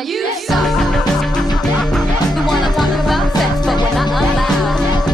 You suck. The one I'm talking about sex, but we're not allowed.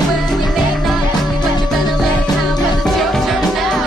Well, you may not like me, but you better let it out, 'cause it's your turn now.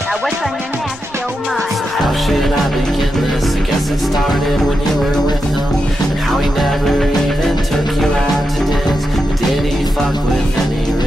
Now what's on your nasty old mind? How should I begin this? I guess it started when you were with him And how he never even took you out to dance But did he fuck with any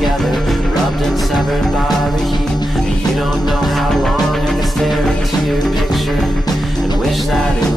together Rubbed and severed by the heat. And you don't know how long I can stare into your picture And wish that it